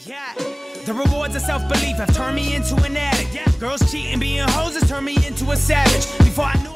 Yeah, the rewards of self-belief have turned me into an addict. Yeah, girls cheating, being hoes has turned me into a savage. Before I knew.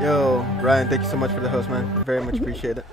I Yo, Ryan, thank you so much for the host, man. Very much appreciate it.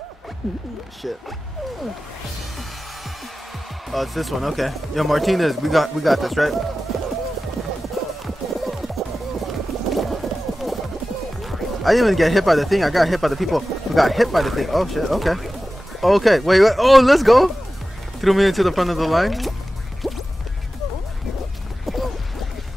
Shit. Oh, it's this one. Okay. Yo, Martinez, we got we got this, right? I didn't even get hit by the thing. I got hit by the people who got hit by the thing. Oh shit. Okay. Okay. Wait. Wait. Oh, let's go. Threw me into the front of the line.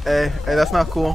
Hey, hey, that's not cool.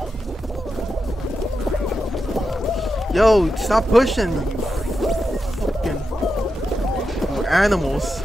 Yo, stop pushing, fucking animals.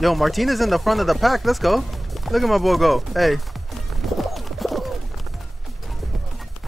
Yo, Martinez in the front of the pack. Let's go. Look at my boy go. Hey.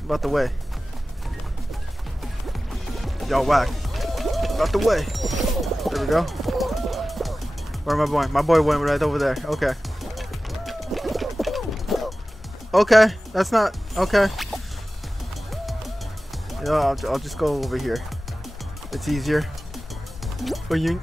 About the way. Y'all whack. Out the way. There we go. Where my boy? My boy went right over there. Okay. Okay. That's not... Okay. Yeah, I'll, I'll just go over here. It's easier. Oh, you...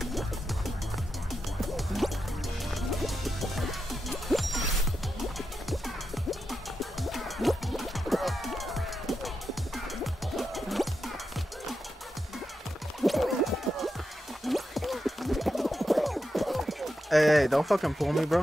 Hey, don't fucking pull me, bro.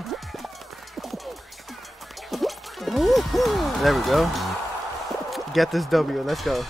There we go. Get this W. Let's go.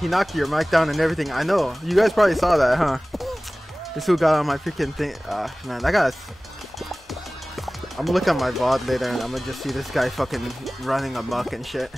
He knocked your mic down and everything. I know. You guys probably saw that, huh? This who got on my freaking thing. Ah, man, that got. I'm gonna look at my VOD later and I'm gonna just see this guy fucking running amok and shit.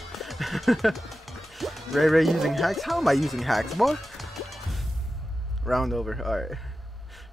Ray Ray using hacks? How am I using hacks, boy? Round over. Alright.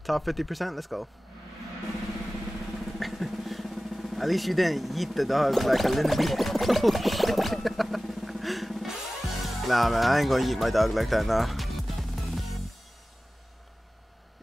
Top 50%? Let's go. At least you didn't eat the dog like a Lindsay. oh nah man, I ain't gonna eat my dog like that, nah.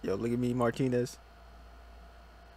Yo, look at me, Martinez.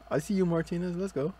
I see you, Martinez. Let's go.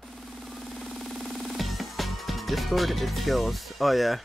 Discord, it's skills. Oh yeah.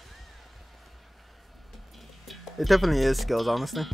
It definitely is skills, honestly.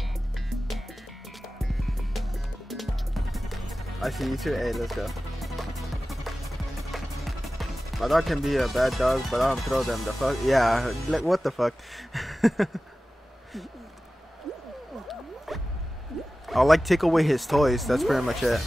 I see you too. Hey, let's go. My dog can be a bad dog, but I don't throw them. The fuck? Yeah, like what the fuck? I'll like take away his toys. That's pretty much it.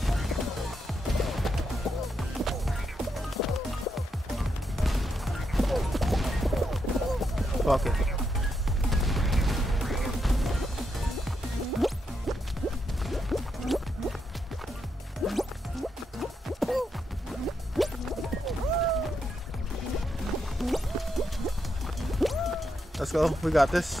We got this.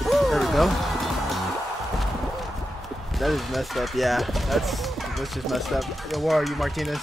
There we go. That is messed up. Yeah, that's that's just messed up. Yo, where are you, Martinez?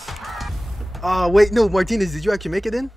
Oh wait, no, Martinez. Did you actually make it in?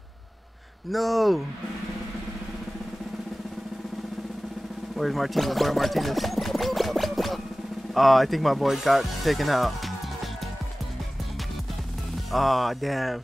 No. Where's Martinez? Where Martinez? Oh, I think my boy got taken out. Oh, damn.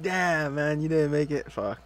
Damn, man, you didn't make it. Fuck.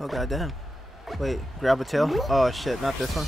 Oh goddamn. Wait, grab a tail? Oh shit, not this one.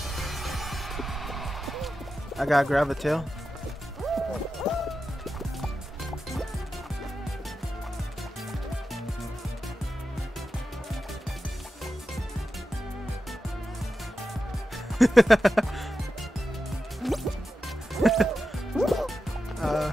I gotta grab a tail. uh,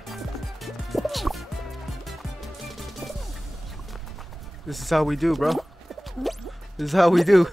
this is how we do, bro. This is how we do.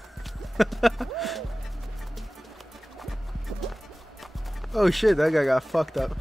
Oh shit, that guy got fucked up.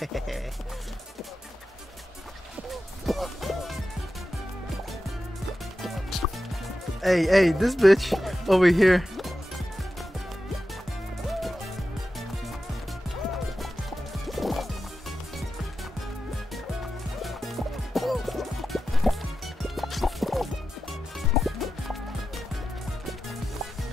hey, hey, this bitch over here.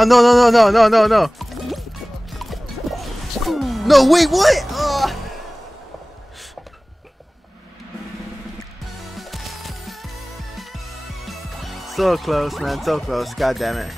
Oh no no no no no no no. No wait what? Uh. So close man, so close. God damn it.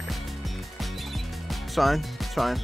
It's fine, it's fine.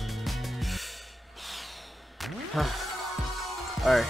Alright.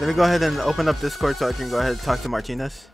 Let me go ahead and open up Discord so I can go ahead and talk to Martinez.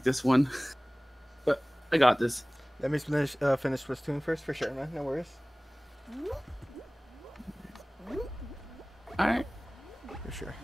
Like this one, but I got this. Let me finish uh, finish Splatoon first for sure, man. No worries. All right. For sure.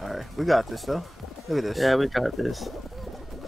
Alright, we got this though. Look at this. Yeah, we got this.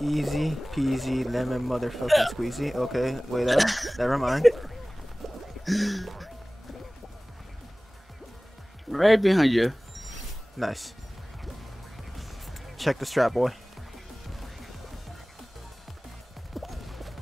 Easy peasy lemon motherfucking squeezy. Okay, wait up. Never mind. Right behind you. Nice. Check the strap, boy.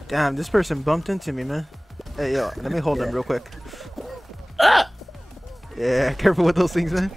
Damn, this person bumped into me, man. Hey, yo, let me hold him real quick. Ah! Yeah, careful with those things, man.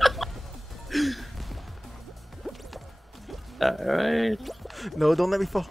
All right. No, don't let me fall.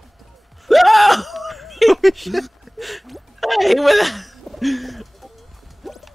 Hey, what?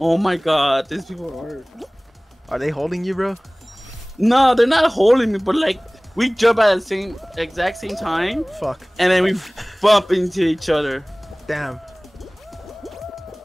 Oh my god, these people are. Are they holding you, bro? No, they're not holding me, but like we jump at the same exact same time, Fuck. and then we bump into each other. Damn.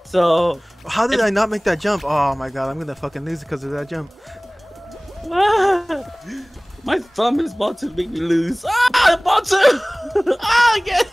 So How did I not make that jump? Oh my god, I'm gonna fucking lose because of that jump. my thumb is about to make me lose. Ah, about to. ah, again.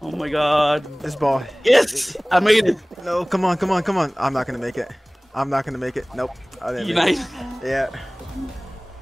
Oh my god. This ball. Yes, I made it. No, come on, come on, come on. I'm not gonna make it. I'm not gonna make it. Nope. I didn't You make nice. it. Yeah.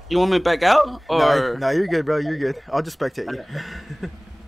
You want me back out No, or? no, you're good, bro. You're good. I'll just spectate you.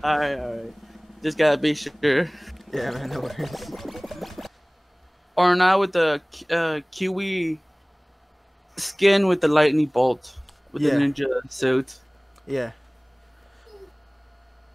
All right, all right. Just gotta be sure. yeah, man. No worries. Or now with the uh, Kiwi skin with the lightning bolt with Yeah. the ninja suit. Yeah.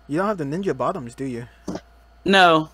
You don't have the ninja bottoms, do you? No.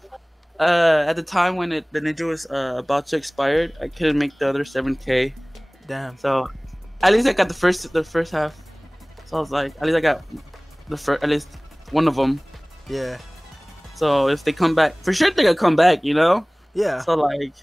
Uh, at the time when it the ninja was uh, about to expire, I couldn't make the other 7k. Damn. So, at least I got the first the first half. So I was like, at least I got the first at least one of them. Yeah. So if they come back, for sure they're gonna come back, you know. Yeah. So like,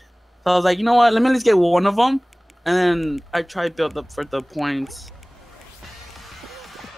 so I was like, you know what? Let me at least get one of them, and then I try build up for the points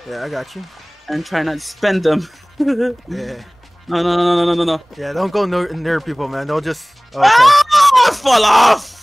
Yeah, I got you. and try not to spend them. Yeah. no, no, no, no, no, no. No. Yeah, don't go near, near people, man. They'll just. Okay. Ah, fall off.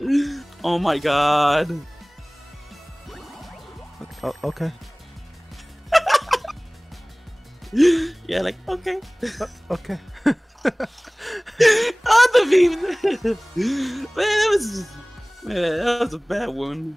oh my god. Oh, okay. Yeah, like okay. Okay. oh, the beam. man, that was man, that was a bad one.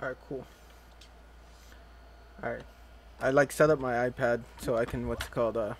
All right, cool. All right. I like set up my iPad so I can what's called uh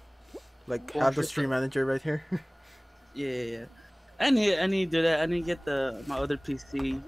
like have the stream manager right here. Yeah, yeah, yeah. I need, I need to do that. I need to get the my other PC,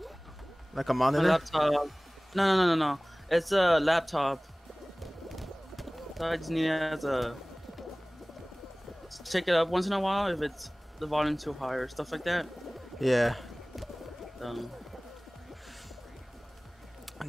like a my monitor. laptop. No, no, no, no, no. It's a laptop. So I just need it as a check it up once in a while if it's the volume too high or stuff like that. Yeah. Um,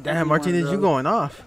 Damn, Martinez, you going off?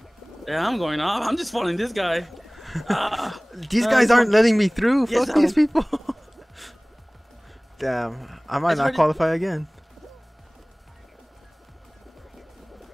yeah, I'm going off. I'm just following this guy. Ah, These Uh, guys aren't letting me through. Yes, Fuck these I'm- people. Damn, I might It's not qualify again.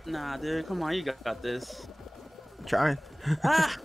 nah, dude, come on, you got, got this. I'm trying. ah,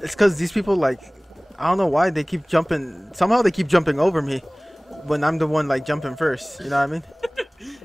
It's because these people like, I don't know why they keep jumping. Somehow they keep jumping over me, when I'm the one like jumping first. You know what I mean?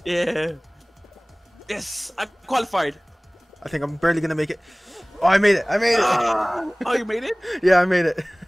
yeah. Yes, I qualified. I think I'm barely gonna make it. Oh, I made it! I made it! Ah, oh, you made it? yeah, I made it.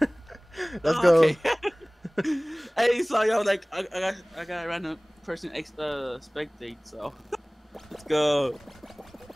Let's Oh, go. okay. hey, so yo, like, I, I got, I got a random person ex uh, spectate, so let's go.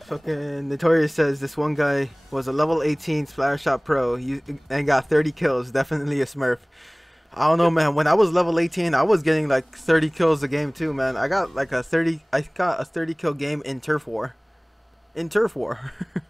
Fucking Notorious says this one guy was a level 18 Splattershot Pro and got 30 kills. Definitely a Smurf. I don't know, man. When I was level 18, I was getting like 30 kills a game too, man. I got like a 30. I got a 30 kill game in Turf War. In Turf War.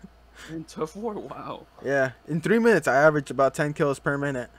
In turf war, wow, yeah, in three minutes, I averaged about 10 kills per minute.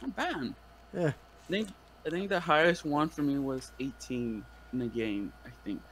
not bad. Yeah. I think, I think the highest one for me was 18 in the game. I think.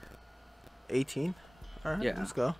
18. All right, Yeah. let's go.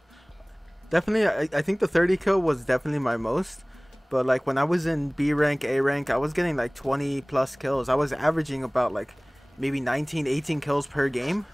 Definitely, I, I think the 30 kill was definitely my most. But like when I was in B rank, A rank, I was getting like 20 plus kills. I was averaging about like maybe 19, 18 kills per game.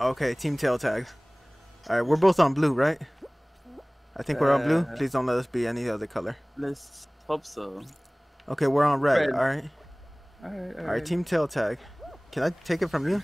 Okay, team tail tag. All right, we're both on blue, right? I think we're on blue. Uh, Please don't let us be any other color. Let's hope so. Okay, we're on red. red. All right. All right, All right, team tail tag. Can I take it from you? All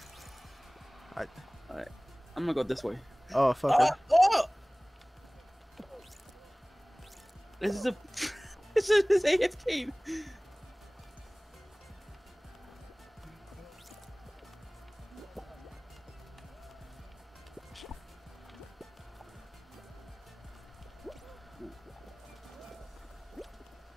right. All right. I'm gonna go this way. Oh, fuck it. Oh, oh! This is a this is this AFK.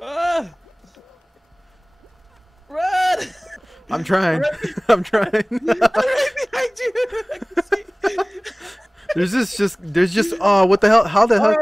Ah! Run! I'm trying. I'm trying. I'm right behind you. I can see. There's just just there's just oh what the hell how the hell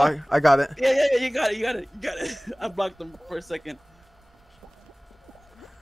I, I got it. yeah, yeah, yeah, you got it, you got it, you got it. I blocked them for a second.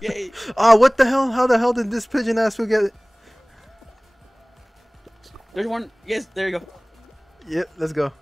Yay. Oh what the hell how the hell did this pigeon ass will get it? There's one. Yes, there you go. Yep, let's go.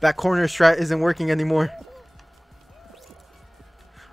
That corner strat isn't working anymore.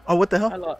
Oh what the I hell?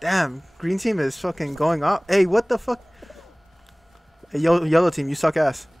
Damn, green team is fucking going up. Hey, what the fuck? Hey, yellow, yellow team, you suck ass.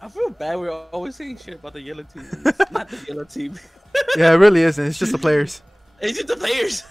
I feel bad. We're always saying shit about the yellow team. It's not the yellow team. Yeah, it really isn't. It's just the players. It's just the players.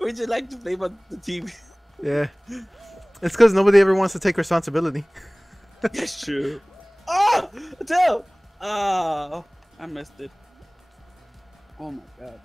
we just like to play about the team. Yeah. It's because nobody ever wants to take responsibility. That's true. Oh, no. Oh, I missed it. Oh my god.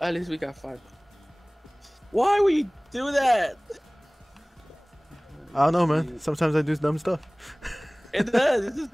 At least we got five. Why we do that? I don't know, man. Sometimes I do dumb stuff. It does. It's just,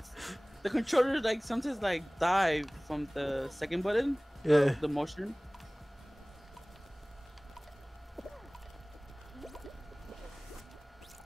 the controller like sometimes like die from the second button. Yeah. The motion.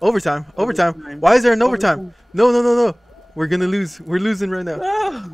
Overtime. Overtime. Overtime. Why is there an overtime? Overtime. No, no, no, no. We're gonna lose. We're losing right now. Ah!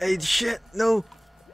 Hey, shit. No.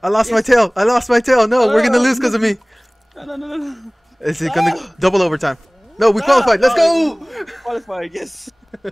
I lost my tail. I lost my tail. No, we're gonna Oh, lose because of me. No, no, no, no. Is it gonna Ah. double overtime? No, we qualified. Let's go. Qualified, yes.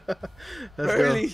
Let's go.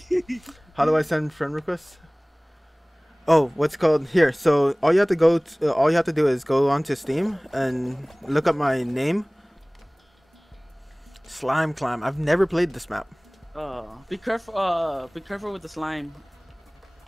How do I send friend requests? Oh, what's called here? So all you have to go, to, uh, all you have to do is go onto Steam and look up my name. Slime climb. I've never played this map. uh, be careful. Uh, be careful with the slime.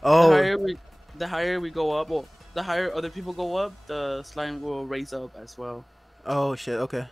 The Oh, higher we, the higher we go up, well, the higher other people go up, the slime will raise up as well. oh shit. Okay.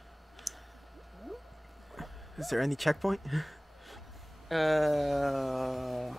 Is there any checkpoint? Uh,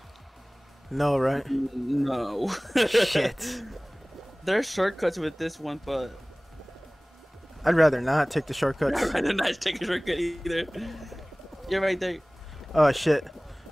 no, right? no. Shit. There's shortcuts with this one, but I'd rather not take the shortcuts. I'd rather not take a shortcut either. You're right there. Oh shit.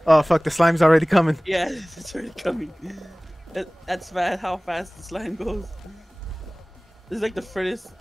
Oh fuck, the slime's already coming. Yeah, it's already coming. It, that's fast. How fast the slime goes. This is like the furthest.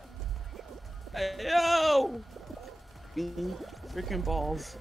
Yo! Freaking balls.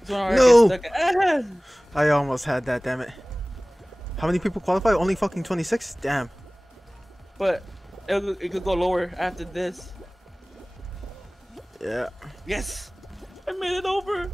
This one already No! Ah! I almost had that, damn it. How many people qualify? Only fucking 26? Damn. But it, could- it could go lower after this. Yeah. Yes! I made it over!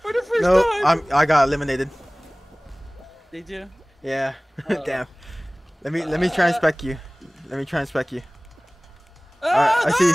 For the first No, time! I'm I got eliminated. Did you? Yeah. Uh. damn. Let me let me try and spec you. Let me try and spec you. Ah, Alright, I see.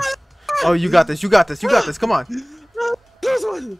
Oh, you got this. You got this. You got this. Come on. There's one!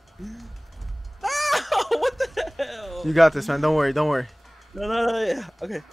Ah, what the hell? You got this, man. Don't worry. Don't worry. No, no, no, yeah. Okay.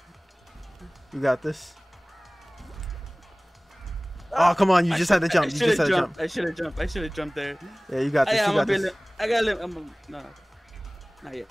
You got this. Oh, come on. You I just had to jump. I You just had to jump. I should have jumped. I should have jumped there. Yeah, you got I, this. I'm got this. I got. Li- I'm a, no. Not yet.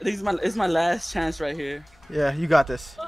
This is my. This is my last chance right here. Yeah, you got this.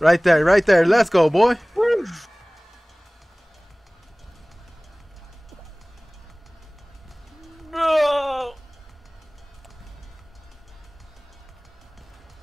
Right there. Right there. Let's go, boy. No.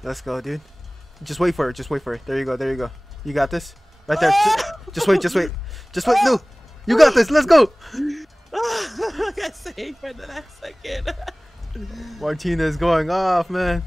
Let's go, dude. Just wait for it. Just wait for it. There you go. There you go. You got this. Right there. Ah! Just wait. Just wait. Just wait. No. You got this. Let's go. I got saved for the last second. Martinez going off, man.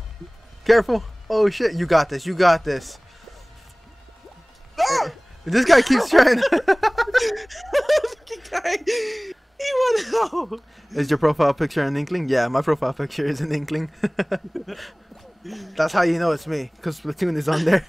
Careful. Oh shit. You got this. You got this. This guy keeps trying. Guy. He went out. Is your profile picture an inkling? Yeah, my profile picture is an inkling. That's how you know it's me, because Splatoon is on there.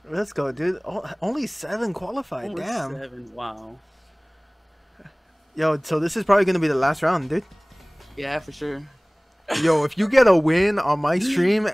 Let's go, dude. O- Only seven qualified. Only Damn. Seven. Wow. Yo, so this is probably gonna be the last round, dude. Yeah, for sure. Yo, if you get a win on my stream,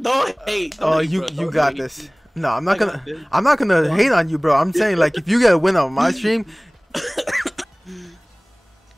Don't hate. Oh, hate, you bro. you got hate. this. No, I'm not I gonna. I'm not gonna hate on you, bro. I'm saying like if you get a win on my stream,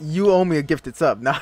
you owe me a gifted sub. Nah,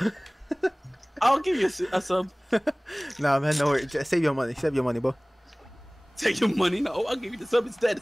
I'll give you a, sub. nah, man. No worry. Just save your money. Save your money, bro. Take your money. No, I'll give you the sub instead.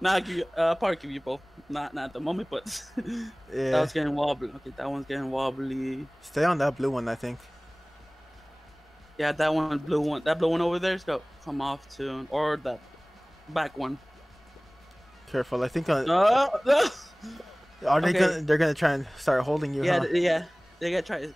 nah, I'll give you. Uh, I'll probably give you both. Not not at the moment, but yeah. that was getting wobbly. Okay, that one's getting wobbly. Stay on that blue one, I think. Yeah, that one blue one. That blue one over there is gonna come off soon, or that back one. Careful. I think. Uh, No, no. are they okay. gonna? They're gonna try and start holding you. Yeah, huh? yeah. They gotta try.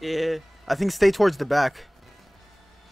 Yeah. I think stay towards the back.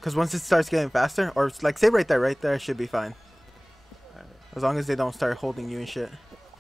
Cause once it starts getting faster, or it's like say right there, right there should be fine. As long as they don't start holding you and shit.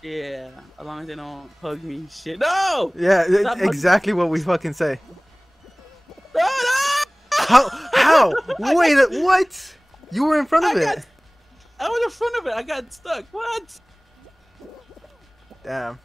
Yeah, as long as they don't hug me, shit. No! Yeah, Stop exactly what we fucking say. No, no! How? How? Wait, a- what? You were in front of I it. got- I was in front of it. I got stuck. What? Damn.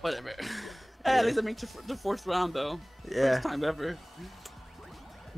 Whatever. Hey, at least I made to the fourth round though. Yeah, First time ever.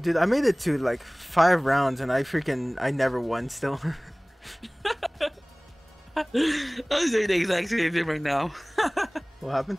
dude, I made it to like five rounds and I freaking I never won still. I'm doing the exact same thing right now. what happened?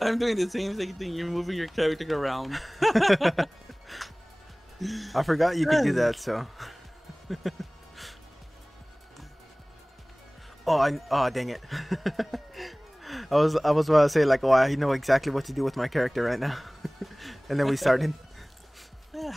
I'm doing the same thing. You're moving your character around. I forgot you could do that. So. oh, I oh dang it. I was I was about to say like oh I know exactly what to do with my character right now, and then we started. Yeah.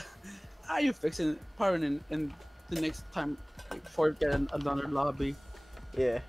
How you fixing pardon in, in the next time before you get another lobby? Yeah.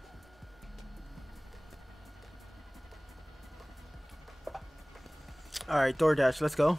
All right, DoorDash, let's go.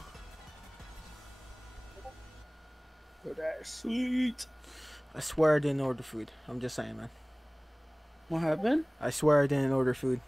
That's sweet. I swear I didn't order food. I'm just saying, man. What happened? I swear I didn't order food.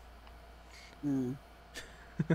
Hmm.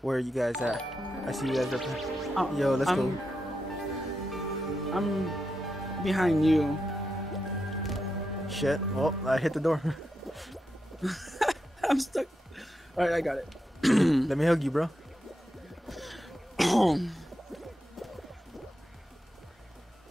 Where are you guys at? I see you guys up there. Oh, Yo, let's I'm, I'm behind you. Shit. Well, I hit the door. I'm stuck. All right, I got it. Let me hug you, bro.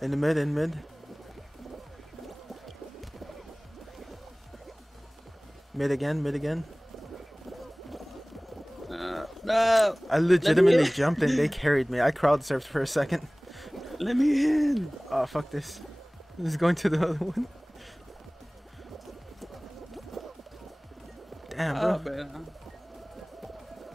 In the mid, in mid. Mid again, mid again. Uh, no, I legitimately jumped and they carried me. I crowd surfed for a second. let me in. Oh, fuck this. This is going to the other one. Damn, oh, bro. Oh, man.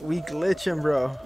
We glitching, bro.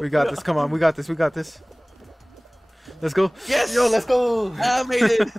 we got this. Come on, we got this. We got this. Let's go. Yes! Yo, let's go. I made it.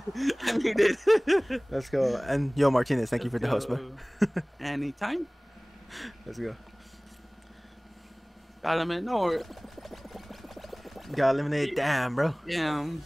I made it. Let's go. And yo, Martinez, thank you for the host, bro. Anytime. Let's go. Got him in. No, Got eliminated. Damn, bro. damn.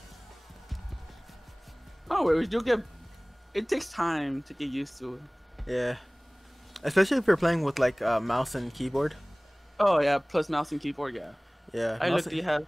Oh, wait, you'll get. It takes time to get used to. Yeah. Especially if you're playing with like uh, mouse and keyboard. Oh yeah, plus mouse and keyboard. Yeah. Yeah. I looked. You have.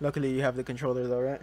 Luckily, you have the controller though, right?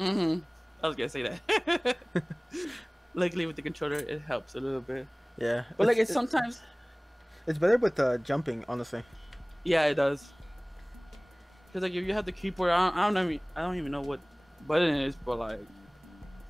Mm-hmm. I was gonna say that. Luckily, with the controller, it helps a little bit. Yeah. But like, it's, it's sometimes. it's better with uh, jumping, honestly. Yeah, it does. Cause like if you have the keyboard, I don't, I don't know. I don't even know what button it is, but like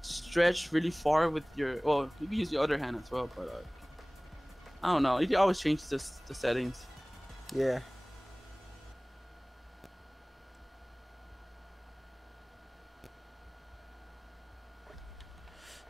stretch really far with your. Well, you can use your other hand as well, but uh, I don't know. You can always change the the settings. Yeah.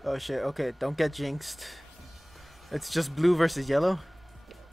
Oh shit, okay, don't get jinxed. It's just blue versus yellow?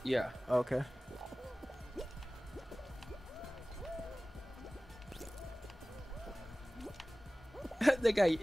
Yeah. Okay. the guy,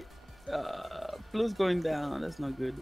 uh, blue's going down. That's not good.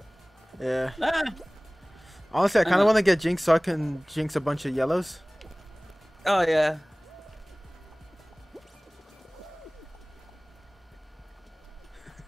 Yeah. Ah! Honestly, I kind of want to get Jinx so I can jinx a bunch of yellows. Oh yeah.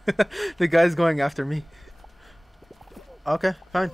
the guy's going after me. Okay, fine.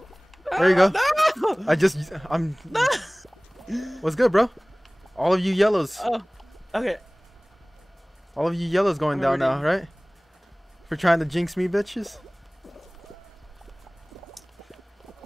There you go. No! I just, I'm. What's good, bro? All of you yellows. Oh, okay. All of you yellows going I'm down now, right? For trying to jinx me, bitches.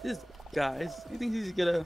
This guys, you think he's gonna?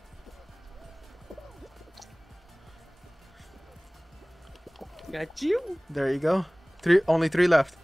Got you. There you go. Three, only three left.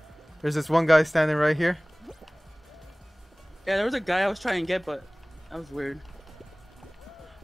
There's this one guy standing right here. Yeah, there was a guy I was trying to get, but that was weird.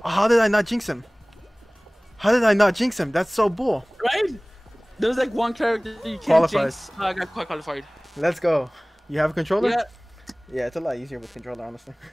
How did I not jinx him? How did I not jinx him? That's so bull. Right? There's like one character you can't Qualified. jinx. Oh, I got quite qualified. Let's go. You have a controller? Yeah. Yeah, it's a lot easier with controller, honestly.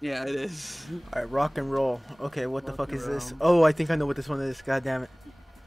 Yeah, it is. All right, rock and roll. Okay, what the fuck and is this? Oh, I think I know what this one is. God damn it.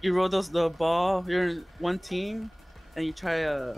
You roll those the ball. You're one team, and you try uh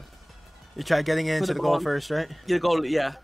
You try getting into the the goal ball- first, right? get a goal. Yeah,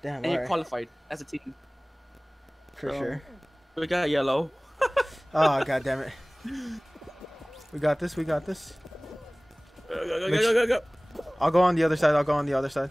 Damn, and you're alright. qualified as a team. For so- sure. We got yellow. Oh, god damn it. We got this, we got this. Go, go, go, go, go, go. I'll go on the other side, I'll go on the other side.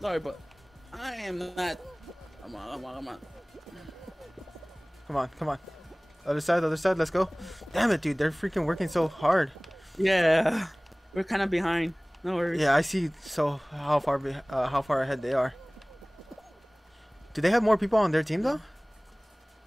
Sorry, but I am not. Come on, come on, come on. Come on, come on. Other side, other side, let's go. Damn it, dude, they're freaking working so hard. Yeah, we're kind of behind. No worries. Yeah, I see so how far be, uh, how far ahead they are. Do they have more people on their team though?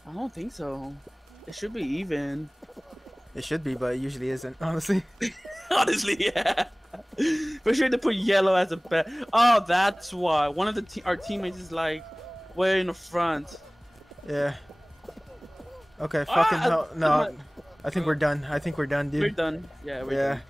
I don't think so. It should be even. It should be, but it usually isn't, honestly. Honestly, yeah. For sure to put yellow as a bet. Oh, that's why. One of the te- our teammates is like way in the front. Yeah. Okay, Ah, fucking I- hell. No, not- I think we're done. I think we're done, dude. We're done. Yeah, we're Yeah. done.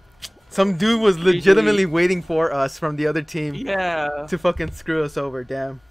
Some dude was legitimately waiting for us from the other team Yeah. to fucking screw us over, damn.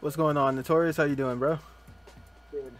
What's going on? Notorious, how you doing, bro? dude,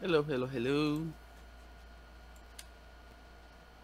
Hello, hello, hello.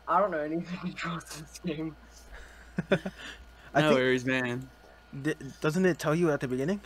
I don't know anything about this game. I no think worries, man. d- doesn't it tell you at the beginning?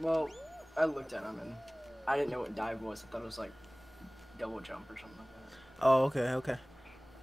Well, I looked at him and I didn't know what dive was. I thought it was like double jump or something like that. Oh, okay, okay.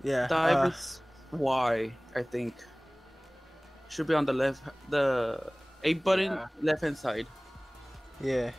Yeah. Dive uh, is Y, I think. Should be on the left, the A button, Yeah. left hand side. yeah.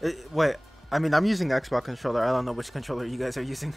It- wait, I mean, I'm using Xbox controller. I don't know which controller you guys are using.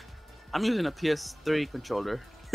I'm using a PS3 controller.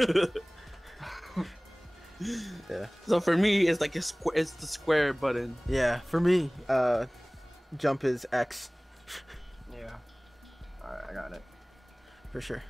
yeah. So for me, it's like a square. It's the square button. Yeah. For me, uh, jump is X Yeah. Alright, I got it. for sure.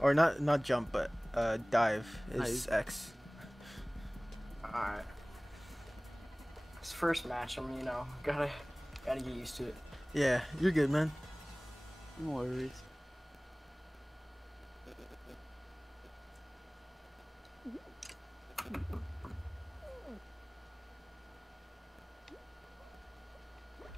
Or not, not jump, but uh, dive is Dive. X. Alright. It's first match. I mean, you know, gotta gotta get used to it. Yeah, you're good, man. No worries.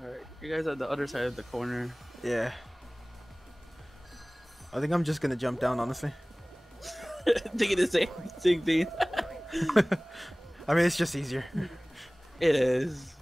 Alright, you guys at the other side of the corner. Yeah. I think I'm just gonna jump down, honestly. Thinking the same, same thing. I mean, it's just easier. It is.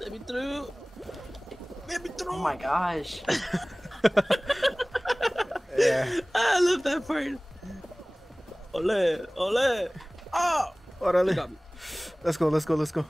Let me through. Let me through. Oh my gosh. Yeah. I love that part. Ole, ole. Oh, you Orale. Let's go, let's go, let's go.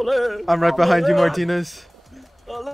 Ole, I'm right behind you, Martinez. ole,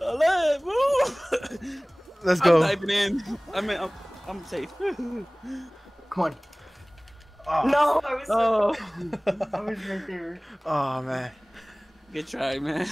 ole. Woo. Let's go. I'm go. diving in. I mean, I'm, I'm safe. Come on. No, I was. oh, I was right there. Oh, man. good try, man.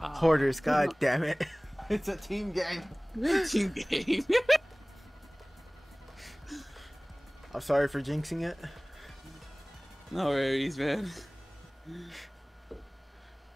Ah, Hoarders, god damn it. It's a team game. team game. I'm sorry for jinxing it. No worries, man.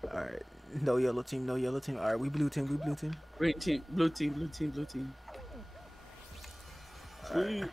Alright. No yellow team, no yellow team. Alright, we blue team, we blue team. Green team, blue team, blue team, blue team. Sweet.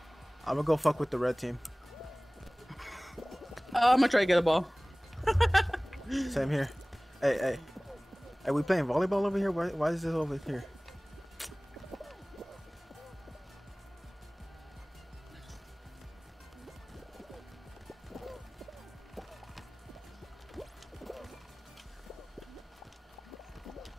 I'm gonna go fuck with the red team. Uh, I'm gonna try to get a ball. Same here. Hey, hey. Are we playing volleyball over here? Why, why is this over here?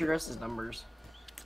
Your guys' numbers?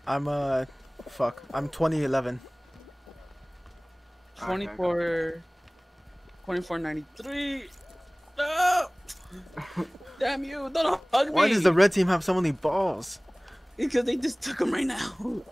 I'm, uh, fuck. I'm 2011. 24, 24.93. No! Damn you! Don't hug me. Why does the red team have so many balls? Because they just took them right now.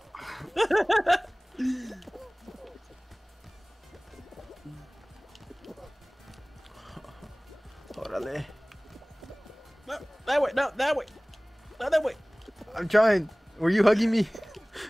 Orale. No, that way. No, that way. No, that way. I'm trying. Were you hugging me?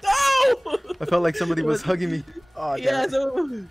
No! I felt like somebody was hugging me. Oh, damn. yeah, it. so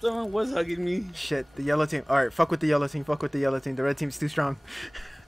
someone was hugging me. Shit, the yellow team. Alright, fuck with the yellow team. Fuck with the yellow team. The red team's too strong.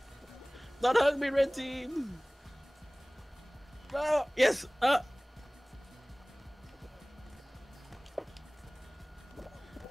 Don't hug me, red team. No. Yes. Uh.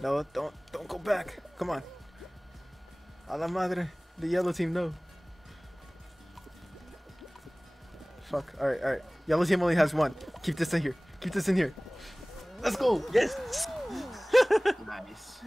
No, don't don't go back. Come on. A la madre. The yellow team, no. Fuck. Alright, alright. Yellow team only has one. Keep this in here. Keep this in here. Let's go. Yes. Nice.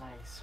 Nice.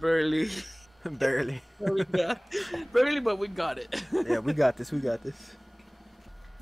Barely. Barely. But we got- Barely, but we got it. Yeah, we got this. We got this.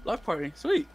Block party. Sweet.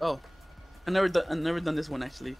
Oh, I never done. I never done this one actually.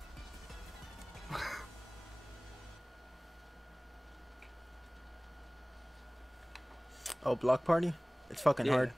Oh, block party? It's fucking Yeah. hard.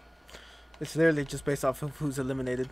It's literally just based off of who's eliminated.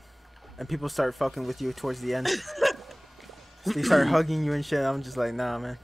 And people start fucking with you towards the end. they start hugging you and shit. I'm just like, nah, man.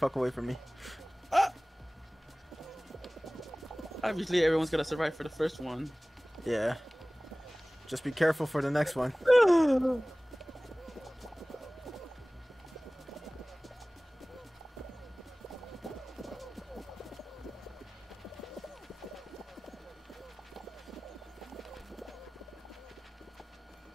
Fuck away from me. Ah! Obviously, everyone's gonna survive for the first one. Yeah. Just be careful for the next one.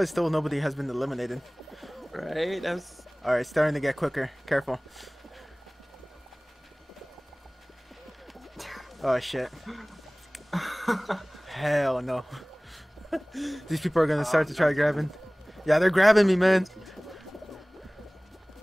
Surprised still nobody has been eliminated. Right? That's Alright, starting to get quicker. Careful. Oh shit. Hell no. These people are gonna start to um, try grabbing. Yeah, they're grabbing me, man.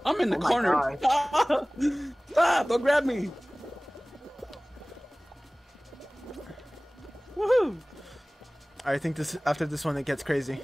I'm in the Oh corner. God. Stop! Stop! Ah, ah, don't grab me. Woohoo! I think this after this one it gets crazy.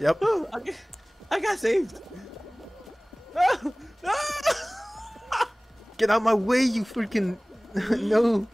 Yep. I, I got saved. Ah! Ah! Get out my way, you freaking no.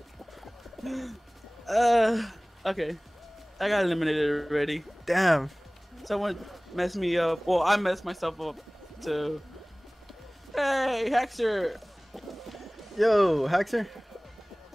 Uh, okay. I got eliminated already. Damn. Someone, messed me up. Well, I messed myself up too. Hey, Hexer. Yo, Haxer.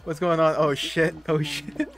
What's going on? Oh shit. Oh shit.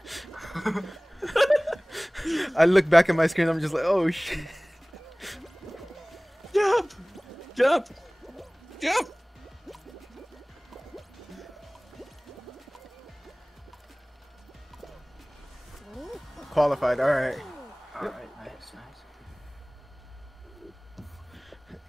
I look back at my screen. I'm just like, oh shit. Jump! Jump! Qualified. All right. Alright, nice, nice.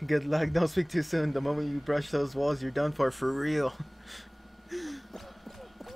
Good luck. Don't speak too soon. The moment you brush those walls, you're done for for real.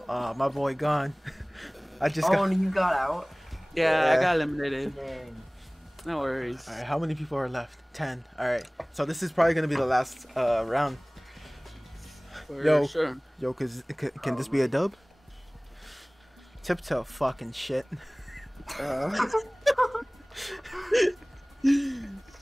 Ah, my boy gone. I just oh, got. and you got out? Yeah, Yeah. I got eliminated. Dang. No worries. All right, how many people are left? Ten. All right. So this is probably gonna be the last uh, round. For Yo. sure. Yo, cause c- can this be a dub? Tiptoe fucking shit.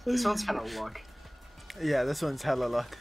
This one's kind of luck. Yeah, this one's hella luck.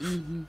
hmm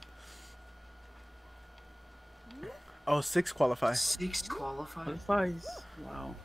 Oh, six qualify. Six qualified? Qualifies. Wow.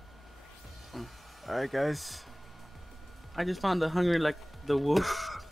All right, guys. I just found the hungry like the wolf.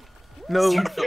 No, Dude fell-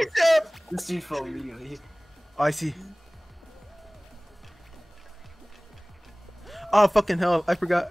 this dude fell immediately. I see. Oh fucking hell! I forgot.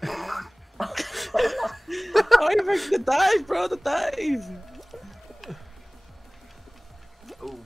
oh, you break the dive, bro. The dive. Oh.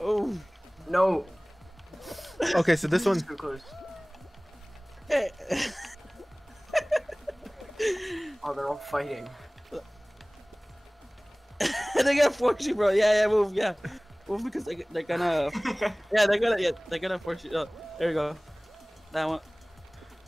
Oh. No. Okay, so this one. So close. Hey. Oh, they're all fighting. they gotta force you, bro. Yeah, yeah, move, yeah. Move because they, they're gonna. Yeah, they're gonna. Yeah, they're gonna force you. Oh, there you go. That one.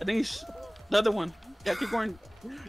I think it's the other one. Yeah, keep going.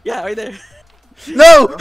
Yeah, right there. No!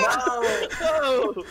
no! No.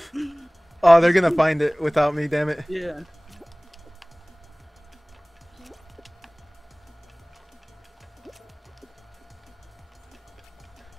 Oh, they're gonna find it without me. Damn it. Yeah.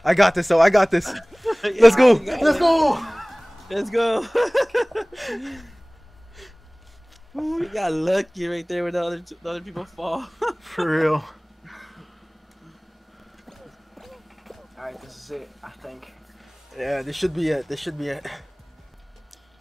I got this. though. I got this. Yeah, Let's go. you Let's go. Let's go. Ooh, you got lucky right there where the other the other people fall. For real. Alright, this is it, I think. Yeah, this should be it. This should be it.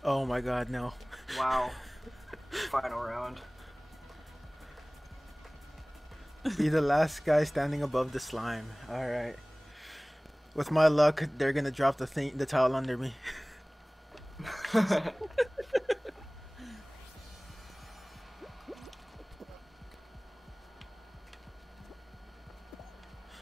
Oh my god, no. Wow. Final round. Be the last guy standing above the slime. Alright. With my luck, they're gonna drop the thing, the towel under me.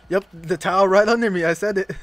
Yep, the towel right under me. I said it.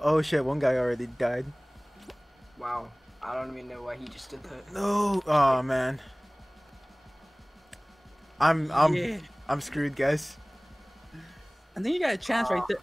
Oh shit, one guy already died. wow. I don't even know why he just did that. No. Oh man. I'm I'm yeah. I'm screwed, guys. I think you got a chance right there.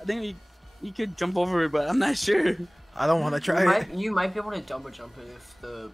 I think you, you could jump over it, but I'm not sure. I don't want to try it. might, you might be able to double jump it if the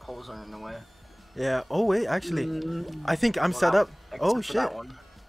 poles aren't in the way. Yeah. Oh wait, actually, Mm, I think I'm Well, set up. Oh except for that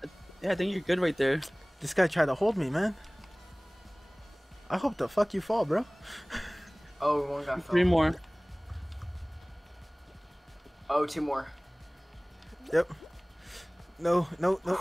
shit. yeah, I think you're good right there. This guy tried to hold me, man. I hope the fuck you fall, bro. Oh, one guy fell. Three more. Oh, two more. Yep. No, no, no.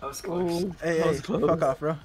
That was close. Ooh, Hey, that hey, was close. fuck off, bro.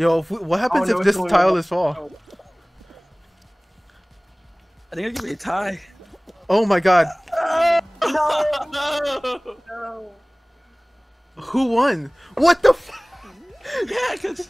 Yo, if we, what happens no, if this tile is fall? I think it'll give me a tie. Oh my god, no! No. who won? What the? F- Yeah, cause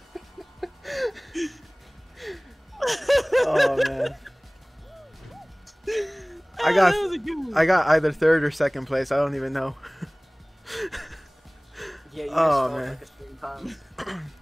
oh man, I got- that was a good one. I got either third or second place. I don't even know. Yeah, you Oh, man. like the time.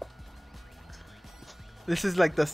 This is like the.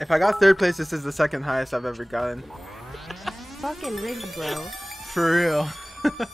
If I got third place, this is the second highest I've ever gotten. Fucking rigged, bro. For real.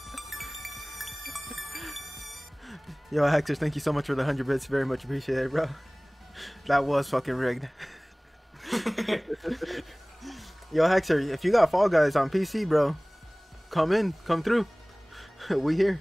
Yo, Hector, thank you so much for the 100 bits. Very much appreciated, bro. That was fucking rigged. Yo, Hector, if you got Fall Guys on PC, bro, come in, come through. we here.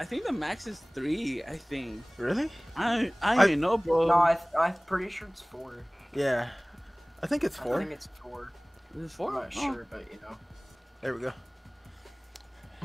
I think the max is three. I think. Really? I I don't I- even know, bro. no, I, I'm pretty sure it's four. Yeah. I think it's four. I think it's four. Is it four? I'm not Oh. sure, but you know. There we go.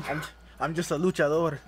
I'm, I'm just a luchador.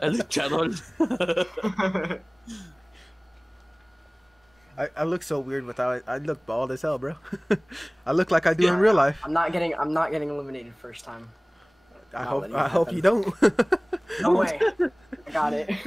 El luchador. I, I look so weird without it. I look bald as hell, bro. I look like I do in real life. I'm not getting. I'm not getting eliminated first time. I Not hope I it hope you don't. No way. I got it.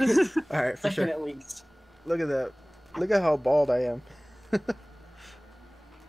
All right, for Second sure. at least. Look at that. Look at how bald I am.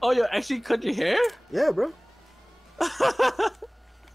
Oh, you actually cut your hair? Yeah, bro.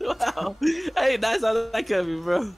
wow. Hey, that's how like of you, bro.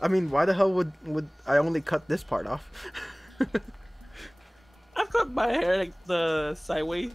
I mean, why the hell would would I only cut this part off? I've cut my hair like the sideways.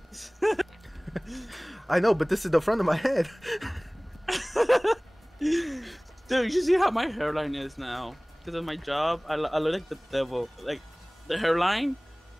I know, but this is the front of my head. Dude, you see how my hairline is now. Because of my job, I, I look like the devil. Like, the hairline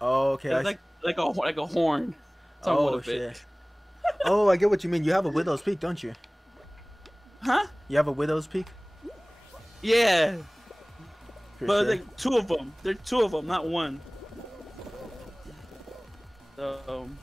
Oh, okay. I like like a like a horn. Somewhat oh of shit. oh, I get what you mean. You have a widow's peak, don't you? Huh? You have a widow's peak. Yeah, For but sure. like two of them. They're two of them, not one. So, um,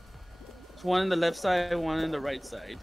it's one on the left side, one on the right side.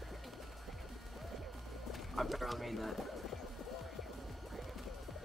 I barely made that.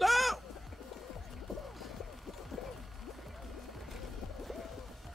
No!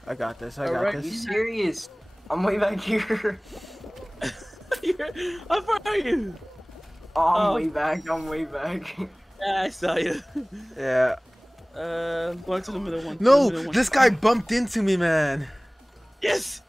I got this. I got this. Are you serious? I'm way back here. You're- How far are you? Oh, I'm Oh. way back. I'm way back. Yeah, I saw you. Yeah. Uh, going to the middle one. No, middle one. this guy bumped into me, man. Yes!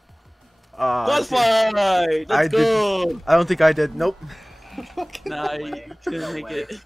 Ah, Qualified! Let's I did- go! I don't think I did. Nope. Nah, you couldn't No make way. it.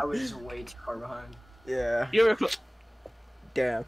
I was way too far behind. Yeah. You were close. Damn.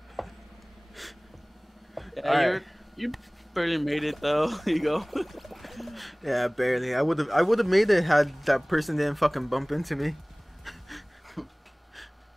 Yeah, Alright. you're, you barely made it though. Here you go. Yeah, barely. I would have. I would have made it had that person didn't fucking bump into me.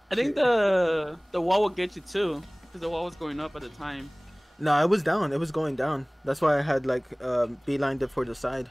I think the the wall will get you too, because the wall was going up at the time. No, it was down. It was going down. That's why I had like um, beelined it for the side.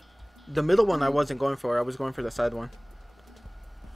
The middle one I wasn't going for. I was going for the side one.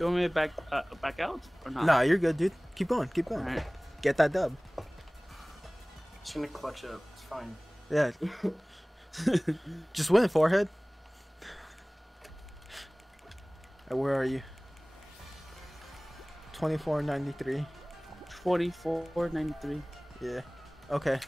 You want me to back uh, back out or not? Nah, you're good, dude. Keep going. Keep going. Alright. Get that dub. Just gonna clutch up. It's fine. Yeah. Just win, forehead. Where are you? 2493. 44.93. Yeah. Okay.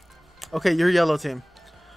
Okay, you're yellow team.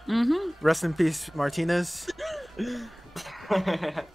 Mm-hmm. Rest in peace, Martinez.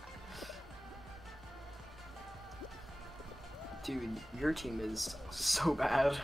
Dude, your team is so bad.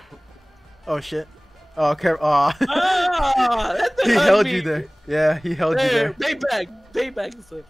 Oh shit. Oh, okay. Aw. Ah, he held me. you there. Yeah, he held you There, there. payback, payback. So,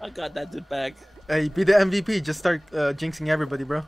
I got that dude back. Hey, be the MVP. Just start uh, jinxing everybody, bro.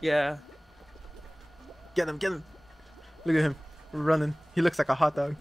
Yeah. Get him, get him. Look at him running. He looks like a hot dog.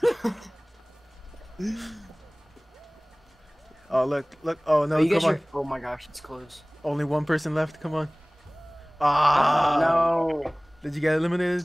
oh look, look. Oh no, Oh, come on. are. Oh my gosh, it's close. Only one person left. Come on. Ah, no. Did you get eliminated?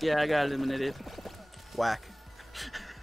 Yeah, I got eliminated. Whack.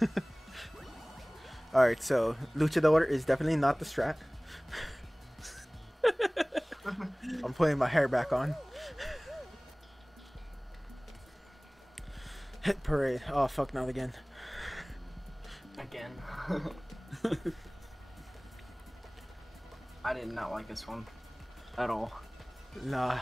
All right, so Lucha luchador is definitely not the strat. I'm putting my hair back on. Hit parade. Oh fuck, not again. Again. I did not like this one. At all. Nah.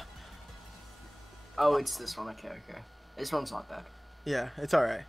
Oh, it's this one. Okay, okay. This one's not bad. Yeah, it's alright.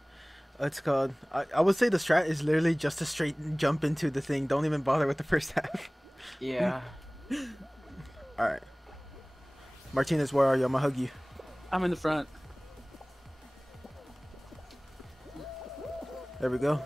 It's called. I, I would say the strat is literally just a straight jump into the thing. Don't even bother with the first half. Yeah. Alright. Martinez, where are you? I'm gonna hug you. I'm in the front. There we go.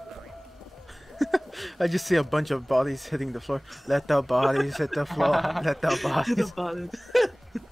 I just see a bunch of bodies hitting the floor. Let the bodies hit the floor. Let the bodies.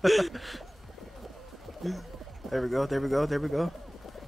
There we go. There we go. There we go.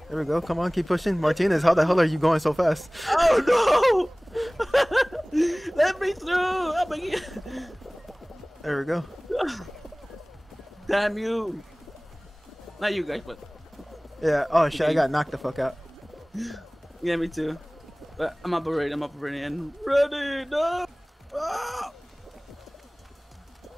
There we go. Come on, keep pushing. Martinez, how the hell are you going so fast? Oh no! Let me through! I'm again. There we go. Damn you! Not you guys, but Yeah. Oh shit! I got knocked the fuck out. yeah, me too. But I'm up operating. I'm operating. And ready? No! Ah!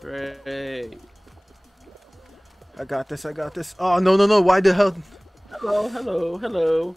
Great. I got this. I got this. Oh no no no! Why the hell? Hello, hello, hello.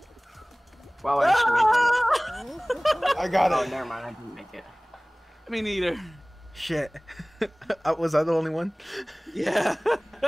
Wow, I actually made that. I got Oh, it. never mind. I didn't make it. Me neither. Shit. Was I the only one? Yeah.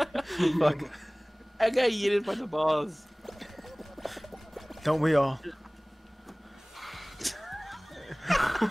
Fuck. I got yeeted by the balls. Don't we all?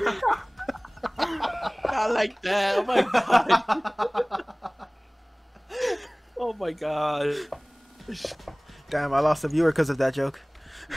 Not like that. Oh my god. Oh my god. Damn, I lost a viewer because of that joke.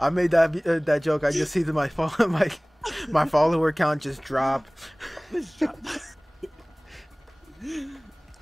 I made that uh, that joke. I just see that my fo- my my follower count just drop. This drop.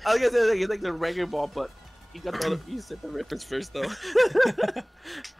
I was gonna say like, it's like the regular ball, but you got the you said the reference first though.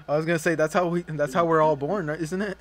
I was gonna say that's how we that's how we're all born, right? Isn't it?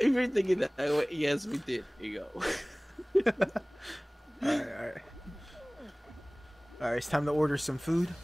If you're thinking that way, yes, we did. Here you go. All right, all right. All right, it's time to order some food.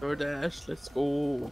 DoorDash, let's go.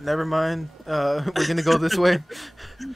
Never mind. Uh, we're gonna go this way.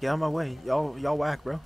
Get out of my way, y'all. Y'all whack, bro.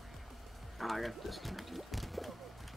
Oh, I got disconnected.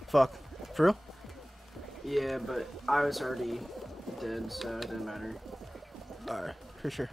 Fuck. For real? Yeah, but I was already dead, so it didn't matter. All right, for sure.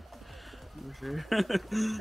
For sure.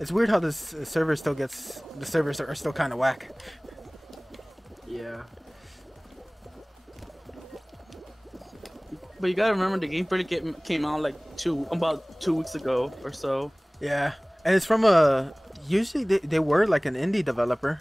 It's weird how this uh, server still gets the servers are still kind of whack. Yeah. but you gotta remember the game pretty get, came out like two about two weeks ago or so. Yeah, and it's from a usually they, they were like an indie developer.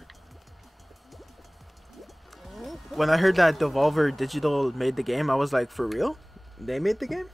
When I heard that Devolver Digital made the game, I was like, for real? They made the game?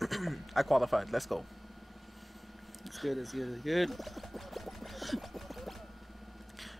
I qualified. Let's go. It's good. It's good. It's good.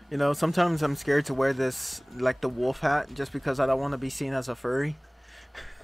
You know, sometimes I'm scared to wear this like the wolf hat just because I don't want to be seen as a furry.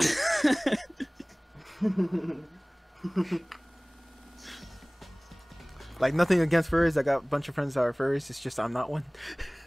like nothing against furries. I got a bunch of friends that are furries. It's just I'm not one.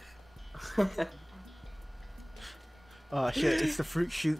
Oh shit! It's the fruit shoot.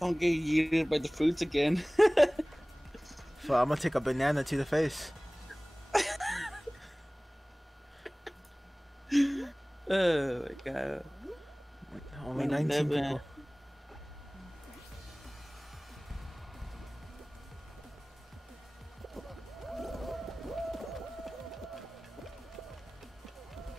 Don't get yeeted by the fruits again. So I'm gonna take a banana to the face. oh my god. Only 19 ban. people.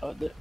Oh, the...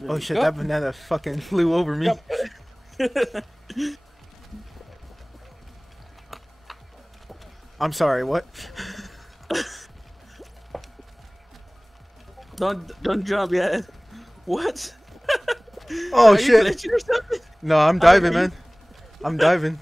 There Oh shit! go. That banana fucking flew over me. Yep. I'm sorry. What? Don't don't jump yet. What? Oh Are shit! No, I'm diving, man. I'm diving.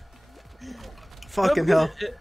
Fucking No, hell! it-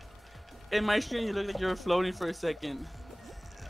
In my screen, you look like you were floating for a second.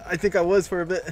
I think I was for a bit.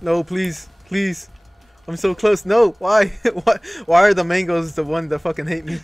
No, please, please. I'm so close. No, why? why? Why are the mangoes the one that fucking hate me?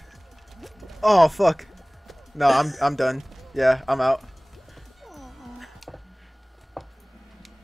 Oh fuck. No, I'm I'm done. Yeah, I'm out.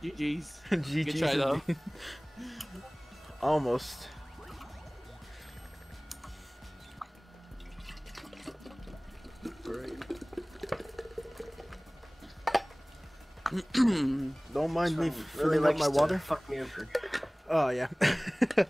GG's. GG. try, though. Almost. Don't mind me Really filling up my water. Fuck me over. Oh yeah.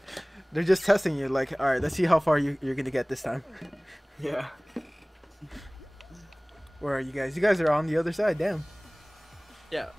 They're just testing you. Like, all right, let's see how far you, you're gonna get this time. Yeah. Where are you guys? You guys are on the other side. Damn. Yeah.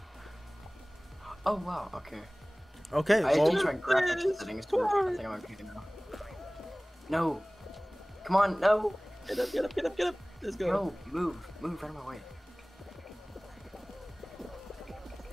Oh wow. Okay. Okay. I Well, changed my graphics settings to I think I'm okay now. No. Come on. No. Get up, get up, get up, get up. Let's go. No. Move. Move right of my way.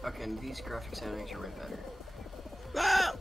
Okay, and these graphic settings are way better. Ah!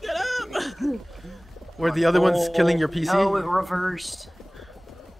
Get up! were the other ones killing your PC? No, it reversed.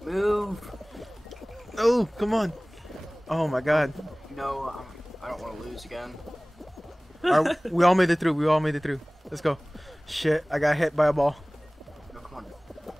Move. Oh, come on. Oh my God. No, um, I don't want to lose again. Are- we all made it through. We all made it through. Let's go. Shit, I got hit by a ball. No, come on.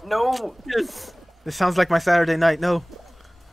No. yes! This sounds like my Saturday night. No.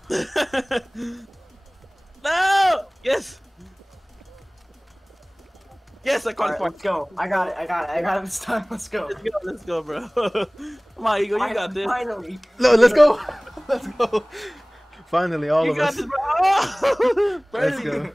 No! Yes! Yes, I All right, qualified. let's go. I got it. I got it. I got it this time. Let's go. Let's go, let's go, bro. Come on, Eagle, you got this. Finally. No, let's go. let's go. Finally, all You of got us. this, bro. Oh! Let's go.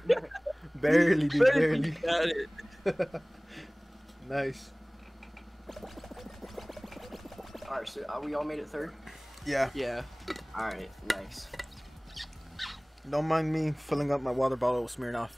Barely, dude. Barely Barely. got it. Nice. Alright, so uh, we all made it third? Yeah. Yeah. Alright, nice. Don't mind me filling up my water bottle with Smirnoff.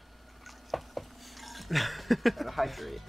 Gotta hydrate.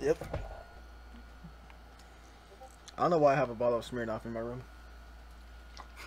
Yep. I don't know why I have a bottle of Smirnoff in my room.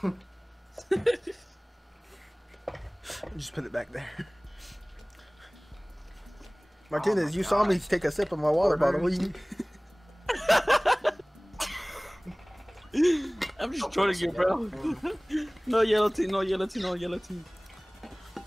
Just put it back there. Oh Martinez, my you saw me take a sip of my water bottle. What you... I'm just Oh, trolling you, bro. no yellow team, no yellow team, no yellow team.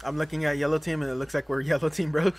I'm looking at yellow team and it looks like we're yellow team, bro.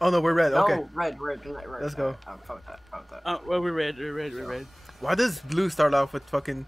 Oh no, we're red. No, Okay. red, red, red, red. Let's go. Oh, fuck that, fuck that. Uh, well, we're red, we're red, we're red. Why does blue start off with fucking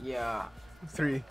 Yeah. three?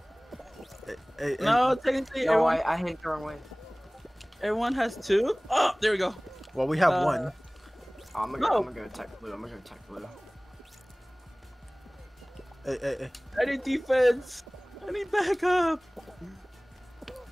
Eh, eh, No, technically, No, everyone, I, I hit the wrong way. everyone has two. Oh, there we go. Well, we have uh, one. Oh, I'm gonna, No. I'm gonna go tech blue. I'm gonna go tech blue. Eh, eh, eh. I need defense. I need backup.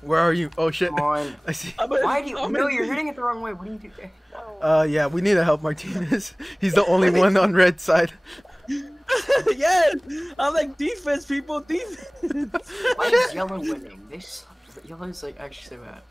Where are you? Oh shit! Come on. I see. I'm Why do you? I'm No, you're hitting it the wrong way. What do you do? No. Uh, yeah, we need to help Martinez. He's the only one on red side. yes, I'm like defense, people, defense. Why is yellow winning? They suck. Yellow's like actually so bad.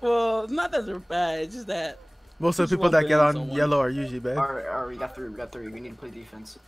well, not that they're bad. It's just that. Most of the people that get on someone. yellow are usually bad. Alright, alright, we got three. We got three. We need to play defense.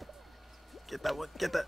Get that one. Get that.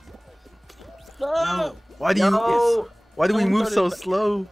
No. Why do you? No. Why do we move so slow?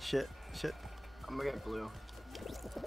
Shit. Shit. I'm gonna get blue.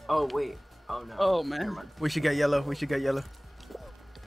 Oh wait. Oh no. Oh, man. We should get yellow. We should get yellow.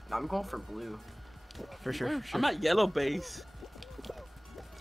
No, I'm going for blue. For sure. For sure. I'm at yellow base.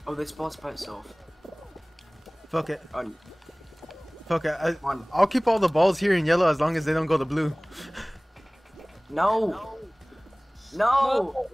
Oh, this ball's by itself. Fuck it. Oh, Fuck it. I, come on. I'll keep all the balls here in yellow as long as they don't go to blue. No. No.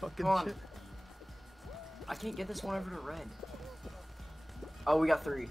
Fucking Come on. shit. I can't get this one over to red. Oh, we got three.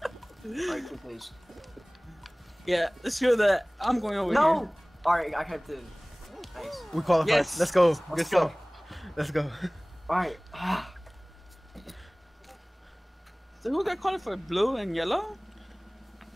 Alright, keep please. Yeah, let's go that. I'm going over No. here. Alright, I kept it. Nice. We qualified. Yes. Let's go. Good Let's stuff. go. Let's go. Alright. So who got qualified? Blue and yellow?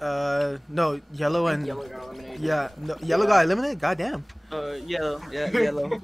Uh, no, yellow and Yellow got eliminated. yeah, no, yellow Yeah. got eliminated. Goddamn. Uh, yellow. Yeah, yellow.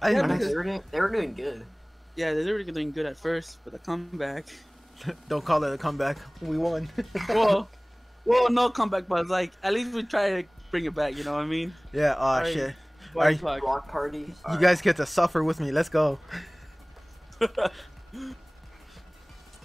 I Yeah, Nice, They were doing. They were doing good. Yeah, they were doing good at first, but the comeback. Don't call it a comeback. We won. well, well, no comeback, but like at least we try to bring it back. You know what I mean? yeah. Oh Alright. shit. Block Alright. Block party. You guys get to suffer with me. Let's go. I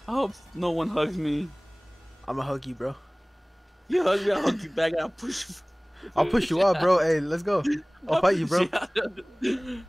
hope no one hugs me. I'ma hug you, bro. You hug me, I'll hug you back, and I'll push you. I'll push you up, bro. Hey, let's go. I'll fight you, bro.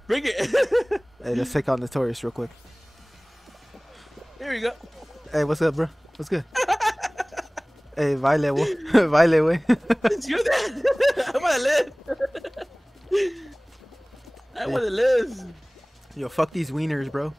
Bring it. Hey, let's take on Notorious real quick. Here we go. Hey, what's up, bro? What's good? hey, Violet, wo. baile, wey. It's you there. I wanna live. I wanna live. Yo, fuck these wieners, bro.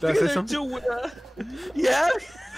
Did I say something? uh, yeah.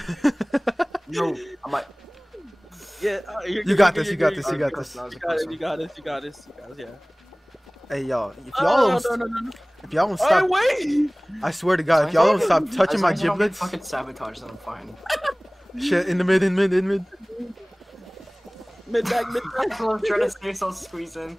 no, I might. Yeah. uh, you're You got you're this, you got this, you got this. You got it. You got it. You got this. You got this. Yeah. Hey, y'all. If y'all Oh, don't, no, no, no, no. if y'all don't stop, wait. I swear to God, if y'all don't stop touching my long as I don't get giblets, Fucking sabotage, then I'm fine. shit, in the mid, in mid, in mid, Mid back, mid back. I'm trying to see yourself squeeze in.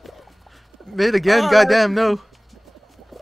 mid again. Oh, Goddamn, no.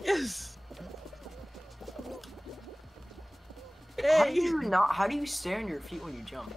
Yes. How do you not? How do you stay on your feet when you jump?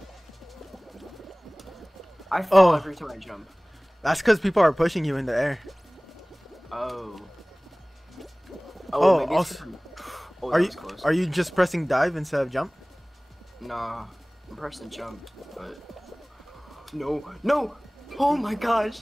I fall Oh. every time I jump. That's because people are pushing you in the air. Oh. Oh, maybe it's also- different. Oh, Are you close. are you just pressing dive instead of jump? Nah, I'm pressing jump, but no, no! Oh my gosh!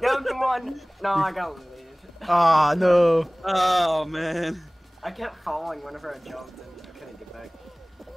No, come on! No, I got eliminated. Ah, no. Oh man. I kept falling whenever I jumped, and I couldn't get back.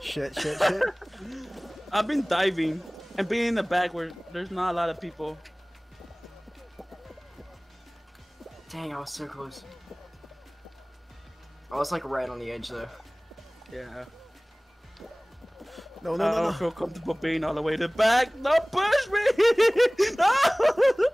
Shit, shit, shit. I've been diving and being in the back where there's not a lot of people. Dang, I was so close. I was like right on the edge though. Yeah. No, I no, no, don't no. feel comfortable being all the way to the back. No, push me! No! No!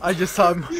I just saw him.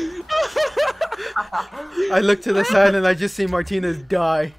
I look to the side and I just see Martinez die.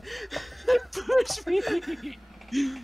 Push me!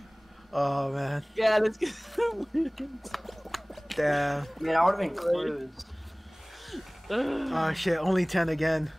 Oh man. Yeah, let's get. Damn. Man, I would have been close. Oh shit, only 10 again.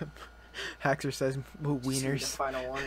Haxer says "Moo See The wieners. final one.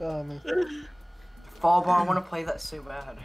Oh, man. Fall ball, I want to play that so bad.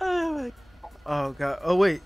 Oh, my... oh god. Oh wait,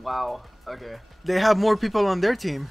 Wow. Okay. they have more people on their team.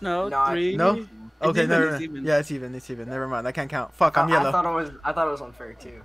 no, Nah, three. No? It's Okay, even, never it's mind. even. Yeah, it's even. It's even. Never mind. I can't count. Fuck, I'm I, I yellow. thought it was. I thought it was unfair too.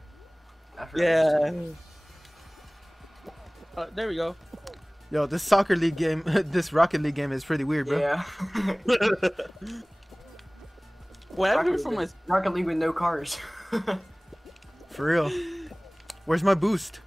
I forgot it was Yeah. Uh, there we go. Yo, this soccer league game, this Rocket League game is pretty weird, bro. Yeah. Whatever Rocket from my Rocket League with no cars. For real. Where's my boost?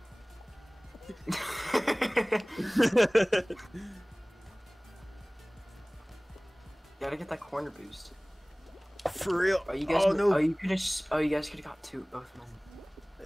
Gotta get that corner boost. For real. Oh, you guys. oh Oh, no. you could just. Oh, you guys could have got two. Both of them.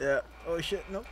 Yeah. Oh shit. Nope.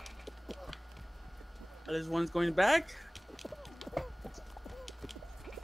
This one's going back.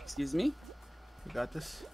Excuse me. You got this.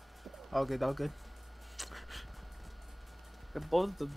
All good. All good. They're both the.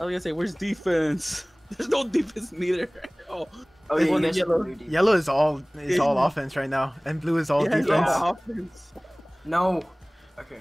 I was gonna say, where's defense? There's no defense neither. Oh, Oh yeah, you one guys is should yellow. Yellow is all is all offense right now, and blue is all yeah, defense. yeah, offense. No. Okay.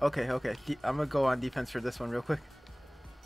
Okay. Okay. De- I'm gonna go on defense for this one real quick.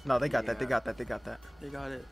No, they got that. They got that. They got that. They got it.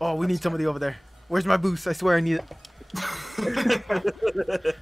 Oh, we need somebody over there. Where's my boost? I swear I need it.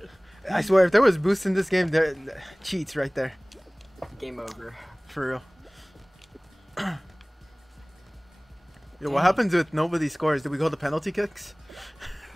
I swear, if there was boost in this game, there cheats right there. Game over. For real. Yo, what happens if nobody scores? Do we go to penalty kicks?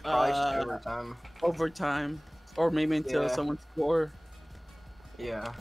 Probably Uh, overtime. overtime, or maybe until Yeah. someone scores. Yeah.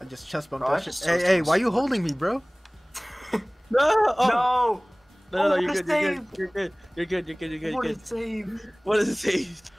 I just chest bumped Bro, I that shit. just Hey, so hey, why you holding me, bro? No, oh, No. no, no, Oh, you're what a good, you're good, you're good, you're good, you're good, you're good, What you're a good. save. What does it?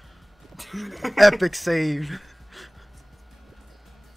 Epic save.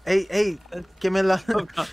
Hey, hey, que me la... Oh, God.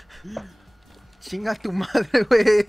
Chinga tu madre, wey.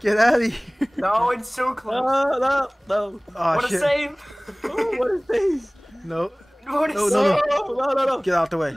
Get out of here. No, it's so close. No, no, no. Oh, what a shit. save. Oh, what is this? No, What a No, save. no, no. No, no, no, no. get out the way.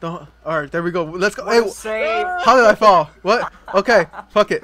Don't. Alright, there we go. Let's go. What Hey, a save. how did I fall? What? Okay, fuck it.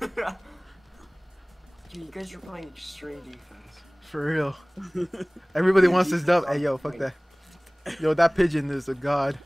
Dude, you guys are playing extreme defense. For real. Everybody wants this dub. Hey, yo, fuck that. Yo, that pigeon is a god.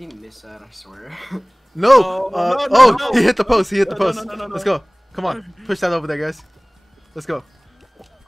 If he missed that, I swear. No! Oh, uh, no, no, oh, no. he hit the post. He hit the No, no, post. no, no, no, Let's go. Come on. Push that over there, guys. Let's go.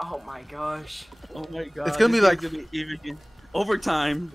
oh my gosh. Oh my god. It's gonna be this like- game's gonna be even. Overtime.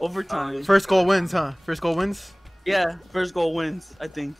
Overtime. First goal wins, huh? First goal wins? yeah, first goal wins, I think.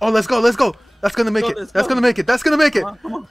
Oh, let's go. Let's go. That's gonna make Go, it. let's That's go. gonna make it. That's gonna make it. Come on, come on.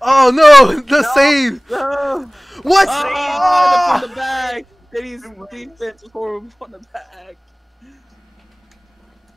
Oh, no. The No. save. No! What? Oh, Ah! From the! Denny's defense was horrible from the back.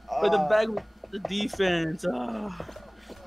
But the Ah. back with the defense. ah.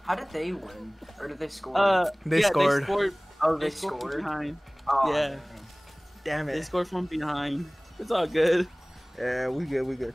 How did they win? Or did they score? Uh, They yeah, scored. They scored. oh, They they scored from scored. behind. Oh, yeah. man. Damn it. They scored from behind. It's all good. Yeah, we good. We good.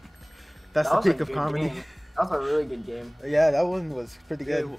That's That the peak of comedy. game. That was a really good game. Yeah, that one was pretty Yeah, good.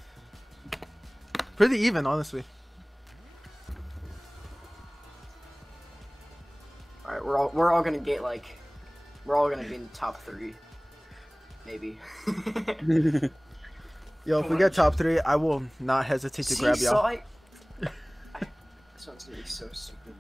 Pretty even, honestly. All right, we're all we're all gonna get like, we're all gonna be in the top three, maybe. Yo, if we get top three, I will not hesitate to See, grab y'all. I, I, this one's gonna be so stupid,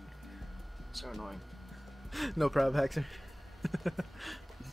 so annoying. No problem, Haxer.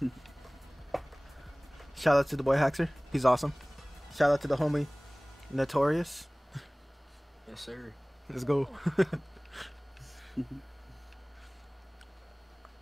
Shout out to the boy Haxer. He's awesome. Shout out to the homie Notorious. Yes, sir. Let's go.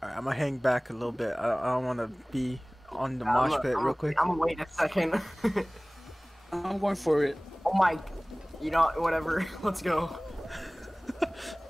Alright, I'm gonna hang back a little bit. I, I don't want to be on the mosh I'm pit real quick. I'm gonna wait a second. I'm going for it. oh my, you know whatever. Let's go.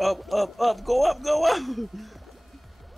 Up, up, up. Go up, go up.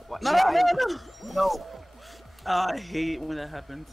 What? No, yeah, no, I- no. no, Ah, I hate when that happens.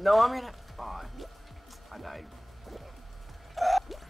no. I mean, oh, I died.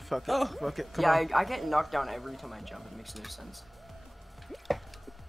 Fuck it. Oh. Fuck it. Come yeah, on. I, I get knocked down every time I jump. It makes no sense.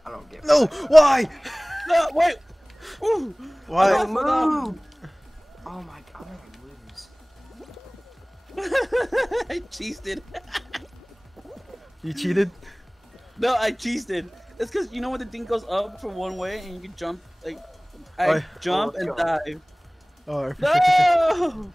I don't get. No! Why? No, wait. Ooh. Why? No, Oh, move! Oh my god, I'm gonna lose. I cheesed You cheated? No, I cheesed It's because you know when the thing goes up for one way and you can jump like I Oh, jump Oh, and God. dive. Oh, No!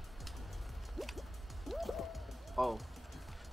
Oh.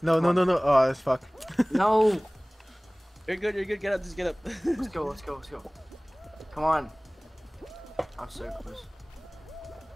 no, no, no, no. Oh, that's fuck. No! You're good, you're good, get up, just get up. Let's go, let's go, let's go. Come on. I'm so close.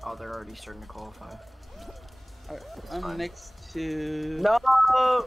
Oh, they're already starting to qualify. Alright, I'm fine. next to No!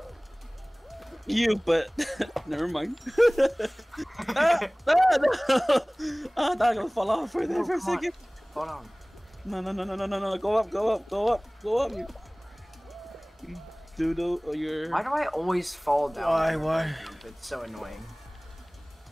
you, but never mind. ah, no, no. Oh, I'm not gonna fall off for there No, for a come on. second. Hold on. No, no, no, no, no, no, no. Go up, go up, go up, go up. You doodle or your. Why do I always fall down? Why, every why? It's so annoying.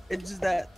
It's just that.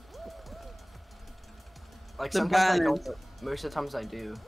Like The sometimes I don't. Most of the times I do.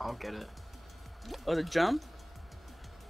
I don't get it. Oh, the jump.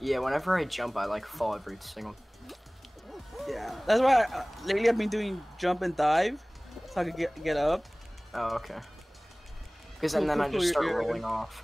Yeah, whenever I jump, I like fall every single. Yeah. That's why I, uh, lately I've been doing jump and dive, so I could get get up. Oh, okay. Because Cool, and then I just start you're- you're- rolling off.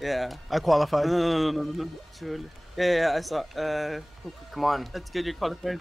Yeah. I qualified. No, no, no, no, no, no. Too early. Yeah, yeah, yeah, I saw. Uh, cool, cool. Come on. that's good. You're qualified.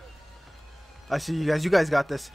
I see you guys. You guys got this.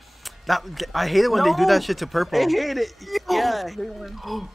That I hate it when they do that shit to purple. I hate it. Yeah, I hate when.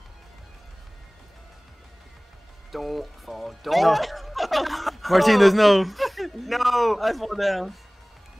Don't fall. Don't. Martinez, no. No. I fall down.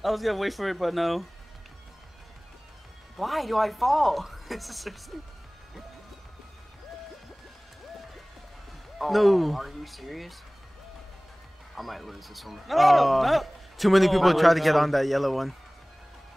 I was gonna wait for it, but no. Why do I fall? This is so. Oh, No. Are you serious? I might lose this one. No, Oh. no. Too many Oh, people my try to get on that yellow one.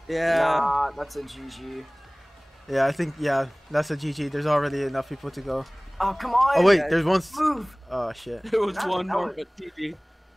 Yeah. Nah, that's a GG. Yeah, I think yeah, that's a GG. There's already enough people to go. Oh, come on. Oh wait, yeah. there's one. s- Move. Oh shit. There was That- one that more, was- but GG.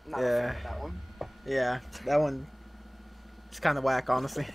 Not Yeah. that one. Yeah, that one. It's kind of whack, honestly.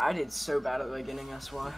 I did so bad at the beginning, that's why.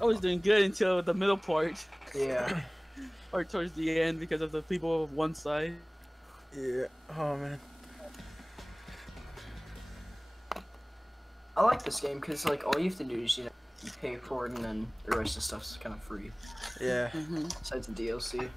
I was doing good until the middle part, Yeah. Or towards the end, because of the people of one side. Yeah. Oh man. I like this game because like all you have to do is you know you pay for it and then the rest of the stuff's kind of free. Yeah. Mm-hmm. Besides the DLC.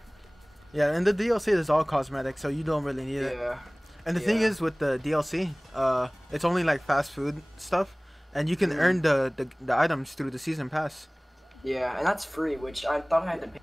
Yeah, and the DLC is all cosmetic, so you don't really need it. Yeah. And the thing is with the DLC, uh, it's only like fast food stuff, and you can Mhm. earn the, the the items through the season pass. Yeah, and that's free, which I thought I had to pay.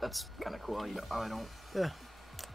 That's kind of cool. You know, I don't. Yeah,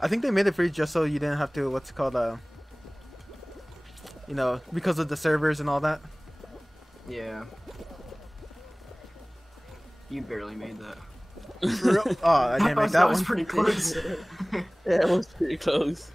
I think they made it free just so you didn't have to what's it called uh, you know, because of the servers and all that. Yeah. You barely made that. Oh, I didn't make was, that was one. pretty close. Yeah, it was pretty close.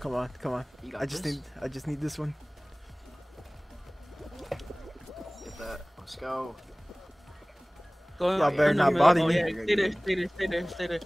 Come on, come on. You got I just this? need I just need this one. Get that. Let's go. Going Y'all better not middle. body oh, me. Yeah, stay there, stay there, stay there, stay there.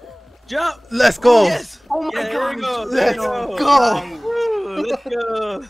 Jump! Let's go. Yes! Oh my Yeah, here we go. god! Let's go. go. Woo, let's go!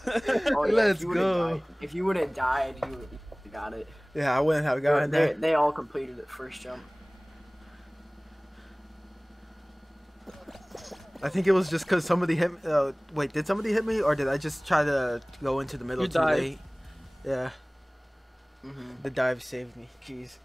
Oh, yeah, Let's if you would've go. Died, if you would have died, you would have got it. Yeah, I wouldn't have gotten they, there. they all completed it first jump. I think it was just because somebody hit. me- Uh, wait, did somebody hit me, or did I just try to go into the middle You too dived. late? Yeah, Mm-hmm. the dive saved me. Jeez.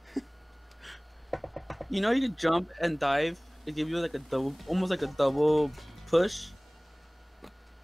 You know you can jump and dive. It give you like a double, almost like a double push.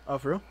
Oh, for real?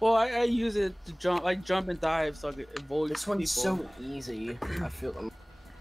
Well, I, I use it to jump. I jump and dive so I can avoid This one's people. so easy. I feel. Um,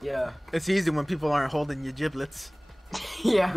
yeah. It's easy when people aren't holding your giblets. yeah.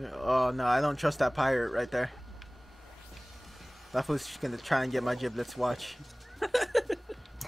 Yeah, Oh no, I don't trust that pirate right there. That was just gonna try and get my giblets. Watch.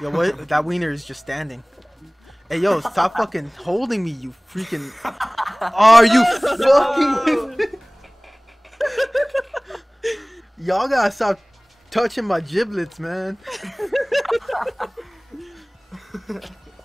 Yo, what? That wiener is just standing. Hey, yo, stop fucking holding me, you freaking. Are you fucking? Y'all gotta stop touching my giblets, man.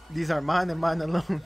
These are mine and mine alone.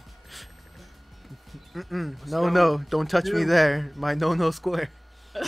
Mm-mm. No, go. no, don't touch me there. My no-no square. I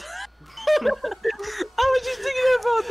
was just thinking about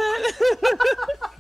that.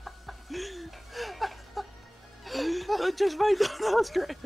Don't judge my donut square.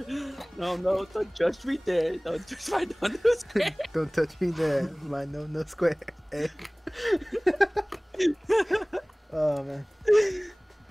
No, no, don't judge me there. Don't judge my donut square. Don't touch me there. My no-no square. Eh. oh man.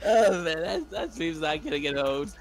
Oh man, that that seems like gonna get old.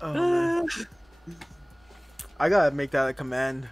Oh man. I gotta make that a command.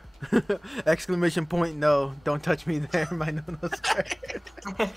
Exclamation point no. Don't touch me there, my no no square.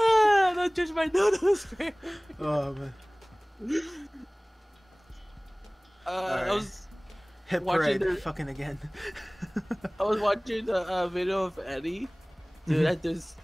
Ah, don't judge my noodles. Uh, Oh man. I was Hit Watching parade the- fucking again. I was watching the uh, video of Eddie. Dude, Mhm. that is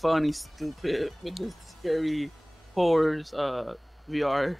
funny, stupid with the scary horrors uh VR.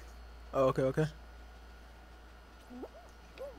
oh, okay, okay.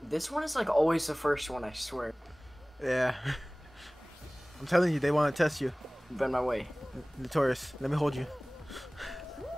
This one is like always the first one, I swear. Yeah. I'm telling you, they want to test you. Bend my way. Notorious. Let me hold you.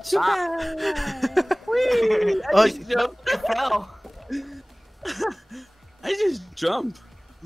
Stop. Whee! I Oh, just jumped. I fell. I just jumped.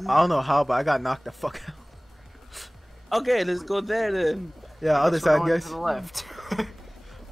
I don't know how, but I got knocked the fuck out. Okay, let's go there then. Yeah, other side, going guys. To the left.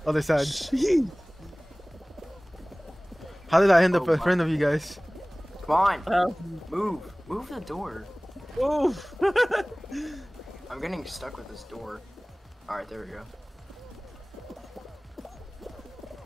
Other side. Jeez. How did I end up Oh, in front of you guys? Come on, Uh, move. Move the door. Move. I'm getting stuck with this door. Alright, there we go.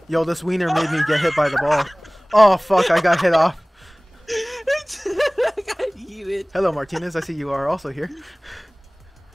Yo, this wiener made me get hit by the ball. Oh fuck, I got hit off. I got yeeted. Hello, Martinez. I see you are also here.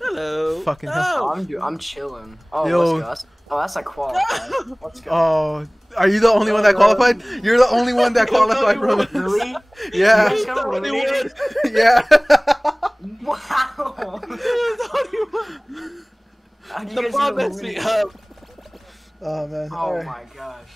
Hello. Fucking Oh, hell. I'm do I'm chilling. Oh, Yo. let's go. That's, oh, that's like qualified. Let's go. Oh, are you the only one that qualified? You're the only one that qualified, bro. Really? You Yeah, just got eliminated? yeah. Wow. How'd the guys ball get messed me up. Oh man. Oh Alright. my gosh.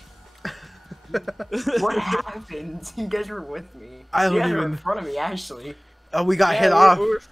What happened? You guys were with me. I don't you guys were in front of me, actually. Oh, we got Yeah, hit we- off. we were-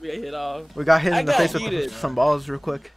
We got hit off. We got hit I in the got face with some balls real quick.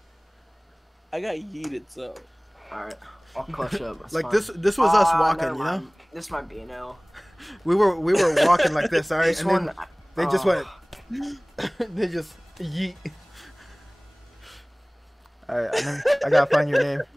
I got yeeted, so. Alright, I'll clutch up. that's Like fine. this, this was us Ah, walking. You know. This might be an L. we were we were walking like this. All right, This and one. then they just went. they just yeet. All right, and then I gotta find your name.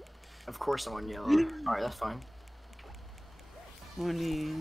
Of course, I'm on yellow. Alright, that's fine. Money.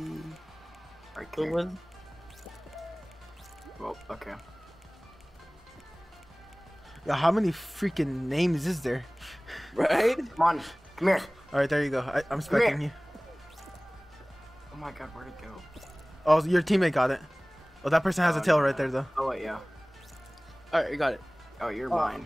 Alright, So come here. Well, okay. Yo, how many freaking names is there? Right? Come on, come here. All right, there you go. I, I'm Come specking you. Oh my god, where'd it go? Oh, your teammate got it. Oh, that person has a Oh, tail yeah. right there though. Oh wait, yeah. Alright, you got it. Oh, you're Oh. mine.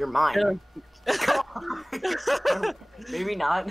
You're mine. Maybe not.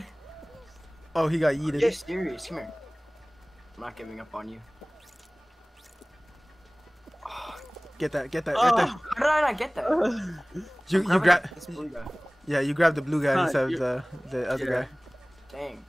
Oh, he got Are you yeeted. serious? Come here. I'm not giving up on you. Get that, get that right there. Oh, How did I not get that? You you grab. this blue guy. Yeah, you grabbed the blue guy Huh, instead of the the other Yeah. guy. Dang.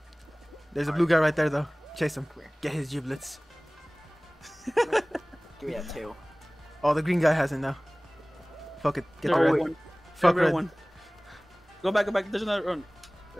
There's a blue guy right there though. Chase him. Get his giblets. Give me that tail. Oh, the green guy has it now. Fuck it. Get the the red red. one. Fuck red red. one. Go back, go back. There's another one.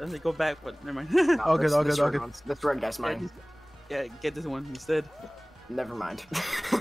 I say go back, but never mind. No, All good, this- all good, all good. one's- This red guy's yeah, mine. just- yeah, get this one instead. Never mind. All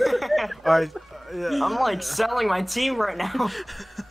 right. uh, yeah. I'm like selling my team right now.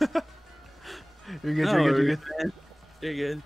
You're good. No You're good. You're worries, good. man. You're good.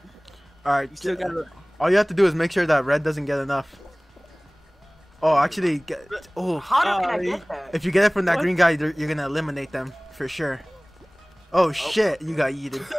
All right. You still gotta. All you have to do is make sure that red doesn't get enough. Oh, actually, get, oh, How did I Oh, get that? if you get it from that What? green guy, you're, you're gonna eliminate them for sure. Oh shit, you got yeeted.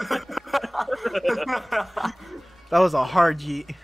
That was a hard yeet.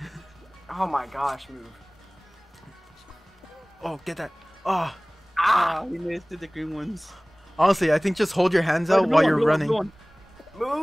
oh my gosh, move. Oh, get that. Oh, Ah, we missed it, the green ones. honestly, I think just hold your hands Oh, out the blue while one, you're blue one, running. blue one.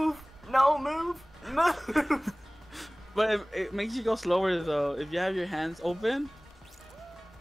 Move! No, move! Move! But it, it makes you go slower though. If you have your hands open.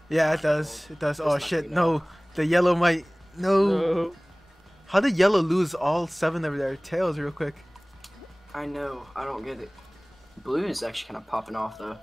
Yeah, it does. It does. This Oh shit, no. The yellow might. No. No. How did yellow lose all seven of their tails real quick? I know, I don't get it. Blue is actually kind of popping off though.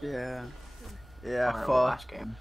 Yeah. Yeah, Alright, well, fuck. last game.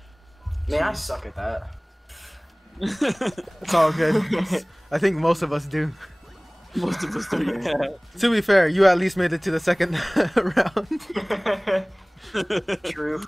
Man, I suck at that. It's all good. I think most of us do. Most of us do. Yeah. To be fair, you at least made it to the second round. True.